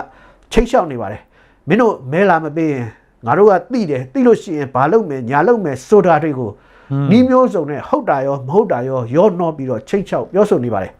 ချိတ်လျှောက်နေပါတယ်မင်းတို့မဲလာမပေးရင်ငါတို့ကတိတယ်တိလို့ရှိရင်ဘာလုပ်မယ်ညာလုပ်မယ်ဆိုတာတွေကိုနီးမျိုးစုံနဲ့ဟုတ်တာရောမဟုတ်တာရောရောနှောပြီးတော့ချိတ်ချောက်ပြောဆိုနေပါတယ်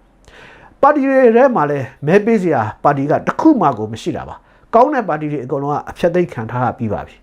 ပါတီတွေထဲမှာလည်းမဲပေးစရာပါတီကတစ်ခုမှကိုမရှိတာပါကောင်းတဲ့ပါတီတွေအကုန်လုံးကအဖြတ်သိမ်းခံထားရပြီးပါပြီ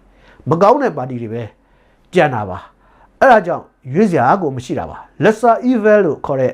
မကောင်းတဲ့ပါတီတွေပဲ ကြံတာပါအဲ့ဒါကြောင့်ရွေးစရာကိုမရှိတာပါ lesser evil လို့ခေါ်တဲ့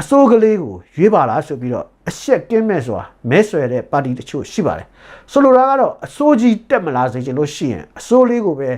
အစိုးကလေးကိုရွေးပါလားဆိုပြီးတော့အရှက်ကင်းမဲ့ဆိုတာမဲဆွဲတဲ့ပါတီတချို့ရှိပါတယ်ဆိုလိုတာကတော့အစိုးကြီးတက်မလာစေချင်လို့ရှိရင်အစိုးလေးကိုပဲ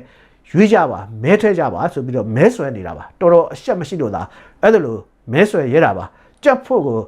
ရွေးကြပါမဲထဲကြပါဆိုပြီးတော့မဲဆွဲနေတာပါတော်တော်အရှက်မရှိလို့သာအဲ့ဒါလိုမဲဆွဲရတာပါကြက်ဖို့ကို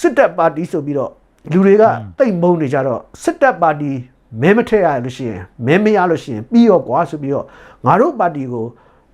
စစ်တပ်ပါတီဆိုပြီးတော့လူတွေကတိတ်မုန်းနေကြတော့စစ်တပ်ပါတီ မဲမထည့်ရလို့ရှိရင်မဲမရလို့ရှိရင်ပြီးရောကွာဆိုပြီးတော့ငါတို့ပါတီကို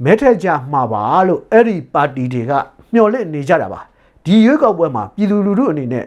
မဲထည့်ကြမှာပါလို့အဲ့ဒီပါတီတွေကမျှော်လင့်နေကြတာပါဒီရွေးကောက်ပွဲမှာပြည်သူလူထုအနေနဲ့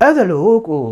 အဲ့ဒါလို့ကို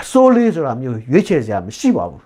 အစိုးလေးဆိုတာမျိုးရွေးချယ်စရာမရှိပါဘူး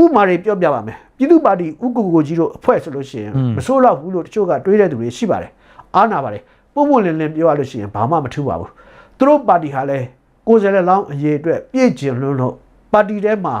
ဥပမာတွေပြောပြပါမယ်ပြည်သူပါတီဥက္ကိုကိုကြီးတို့အဖွဲ့ဆိုလို့ရှိရင်မစိုးတော့ဘူးလို့တချို့ကတွေးတဲ့သူတွေရှိပါတယ်အားနာပါတယ်ပုံပုံလင်းလင်းပြောရလို့ရှိရင်ဘာမှမထူးပါဘူးသူတို့ပါတီဟာလည်းကိုယ်စားလှယ်လောင်းအရေးအတွက်ပြည့်ကျင်လွန်းလို့ ပါတီထဲမှာ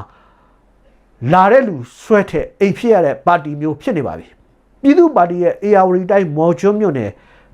လာတဲ့လူဆွဲတဲ့အိမ်ဖြစ်ရတဲ့ပါတီမျိုးဖြစ်နေပါပြီပြည်သူပါတီရဲ့ AR တိုင်းမော်ကျွန်းမြို့နယ်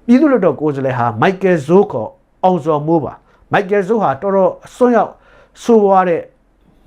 ပြည်သူ့လွှတ်တော်ကိုယ်စားလှယ်ဟာမိုက်ကယ်ဇိုးခေါ်အောင်စော်မိုးပါမိုက်ကယ်ဇိုးဟာတော်တော်အစွန်းရောက်ဆိုးွားတဲ့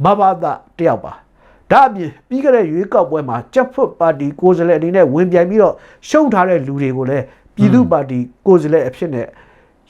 မဘာသာတယောက်ပါဒါအပြင်ပြီးခဲ့တဲ့ရွေးကောက်ပွဲမှာချက်ဖွတ်ပါတီကိုယ်စားလှယ်အနေနဲ့ဝင်ပြိုင်ပြီးတော့ရှုံးထားတဲ့လူတွေကိုလည်းပြည်သူ့ပါတီကိုယ်စားလှယ်အဖြစ်နဲ့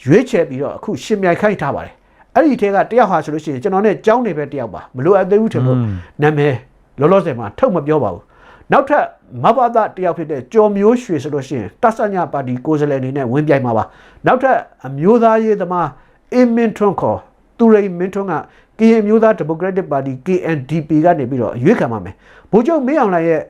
ရွေးချယ်ပြီးတော့အခုရှင်မြိုင်ခိုင်းထားပါတယ် အဲ့ဒီထဲကတယောက်ဟာဆိုလို့ရှိရင်ကျွန်တော်နဲ့ကြောင်းနေပဲတယောက်ပါမလို့အပ်သေးဘူးထင်လို့နာမည်လောလောဆယ်မှာထုတ်မပြောပါဘူးနောက်ထပ်မဘာသာတယောက်ဖြစ်တဲ့ကျော်မျိုးရွှေဆိုလို့ရှိရင်တဆညာပါတီကိုယ်စားလှယ်အနေနဲ့ဝင်ပြိုင်မှာပါနောက်ထပ်အမျိုးသားရေးသမားအင်မင်ထွန်းခေါ်သူရိန်မင်းထွန်းကကရင်မျိုးသားဒီမိုကရက်တစ်ပါတီ KNDP ကနေပြီးတော့ရွေးခံပါမယ်ဗိုလ်ချုပ်မင်းအောင်လှိုင်ရဲ့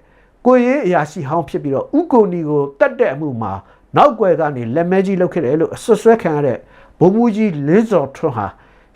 ကိုရေးအရာရှိဟောင်းဖြစ်ပြီးတော့ဥကိုနီကိုတတ်တဲ့အမှုမှာနောက်ွယ်ကနေလက်မဲကြီးလုပ်ခဲ့တယ်လို့အဆွဆွဲခံရတဲ့ဗိုလ်မှူးကြီးလင်းစော်ထွန်းဟာ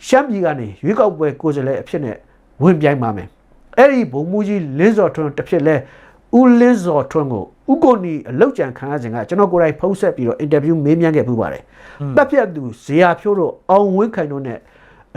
ရှမ်းပြည်ကနေရွေးကောက်ပွဲကိုယ်စားလှယ်အဖြစ်နဲ့ဝင်ပြိုင်ပါမယ်အဲ့ဒီဗိုလ်မှူးကြီးလင်းစော်ထွန်းတစ်ဖြစ်လဲဦးလင်းစော်ထွန်းကိုဥကိုနီအလောက်ကြံခံရစဉ်ကကျွန်တော်ကိုယ်တိုင်ဖုံးဆက်ပြီးတော့အင်တာဗျူးမေးမြန်းခဲ့ပူပါတယ်တပ်ဖြတ်သူဇေယျဖြိုးတို့အောင်ဝင်းခိုင်တို့နဲ့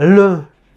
အလွန်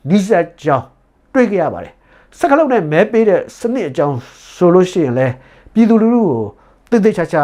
နီးစပ်ကြောင်းတွေ့ကြရပါတယ်စကလုံးနဲ့မဲပေးတဲ့စနစ်အကြောင်းဆိုလို့ရှိရင်လဲပြည်သူလူထုကိုတိတ်တိတ်ချာချာ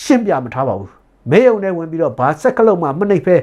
ရှင်းပြမထားပါဘူးမဲယုံနဲ့ဝင်ပြီးတော့ဘာစက်ကလုံးမှမနှိပ်ဖဲ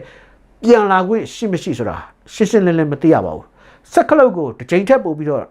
ပြန်လာခွင့်ရှိမရှိဆိုတာရှင်းရှင်းလင်းလင်းမသိရပါဘူးစက်ကလုံးကိုတစ်ချိန်ထက်ပို့ပြီးတော့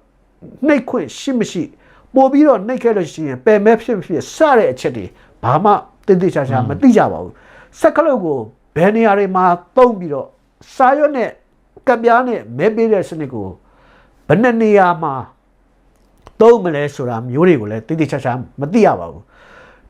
နှိပ်ခွင့်ရှိမရှိပို့ပြီးတော့နှိပ်ခဲ့လို့ရှိရင်ပယ်မဲဖြစ်ဖြစ်စတဲ့အချက်တွေဘာမှတိတ်တိတ်ချာချာမသိကြပါဘူးစက်ကလုံးကိုဘယ်နေရာတွေမှာတုံးပြီးတော့စာရွက်နဲ့ကပ်ပြားနဲ့မဲပေးတဲ့စနစ်ကိုဘယ်နှစ်နေရာမှာသုံးမလဲဆိုတာမျိုးတွေကိုလည်းတိတိကျကျမသိရပါဘူး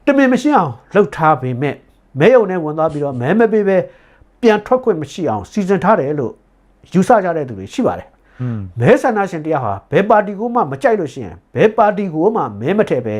တမင်မရှိအောင်လှုပ်ထားပေမဲ့မဲယုံနဲ့ဝင်သွားပြီးတော့မဲမပေးပဲ ပြန်ထွက်ခွင့်မရှိအောင်စီစဉ်ထားတယ်လို့ယူဆကြတဲ့သူတွေရှိပါတယ်မဲဆန္ဒရှင်တရားဟာဘယ်ပါတီကိုမှမကြိုက်လို့ရှိရင်ဘယ်ပါတီကိုမှမဲမထည့်ပဲ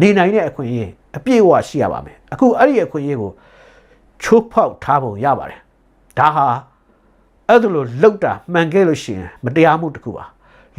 နေနိုင်တဲ့အခွင့်အရေးအပြည့်အဝရှိရပါမယ်အခုအဲ့ဒီအခွင့်အရေးကိုချိုးဖောက်ထားပုံရပါတယ်ဒါဟာအဲ့ဒါလိုလောက်တာမှန်ခဲ့လို့ရှိရင်မတရားမှုတစ်ခုပါ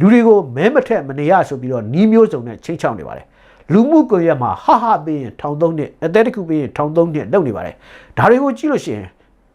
လူတွေကိုမဲမထက်မနေရဆိုပြီးတော့နီးမျိုးစုံနဲ့ချင်းချောက်နေပါတယ်လူမှုကွန်ရက်မှာဟာဟာပေးရင်ထောင်သုံးနှစ်အသက်တစ်ခုပေးရင်ထောင်သုံးနှစ်လုပ်နေပါတယ်ဒါတွေကိုကြည့်လို့ရှိရင်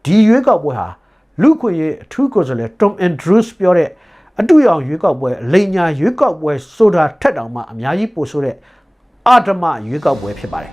ဒီရွေးကောက်ပွဲဟာလူခွင့်ရေးအထူးကိုယ်စားလှယ် Tom Andrews ပြောတဲ့အတူရောင်ရွေးကောက်ပွဲအလိညာရွေးကောက်ပွဲဆိုတာထက်တောင်မှအများကြီးပိုဆိုးတဲ့အဓမ္မရွေးကောက်ပွဲဖြစ်ပါတယ်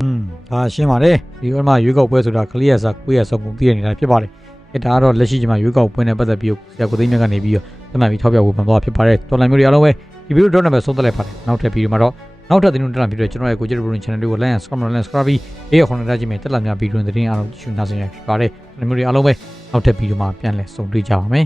อืมဒါရှင်းပါတယ်ဒီဥမာရွေးကောက်ပွဲဆိုတာ clear စာကိုရဆောက်ကုန်တည်နေတာဖြစ်ပါတယ်အဲဒါကတော့လက်ရှိချိန်မှာရွေးကောက်ပွဲနဲ့ပတ်သက်ပြီးဆရာကိုသိန်းမြတ်ကနေပြီးတော့တမန်ပြီးထောက်ပြဝေဖန်သွားဖြစ်ပါတယ်တော်လိုင်းမျိုးတွေအားလုံးပဲဒီဗီဒီယိုတော့နံပါတ်ဆုံးသက်လိုက်ပါတယ်နောက်ထပ်ဗီဒီယိုမှာတော့ နောက်ထပ်သတင်းတွေတက်လာပြီးတော့ကျွန်တော်ရဲ့ကိုကြည့်တဲ့ Bruin Channel လေးကို like and subscribe လုပ် like subscribe ပြီးအေးရခွန်ရကြည့်မယ်တက်လာများဗီဒီယိုသတင်းအားလုံးကြည့်ရှုနားဆင်ရဖြစ်ပါတယ်ဒီမျိုးတွေအားလုံးပဲနောက်ထပ်ဗီဒီယိုမှာပြန်လည်ဆုံတွေ့ကြပါမယ်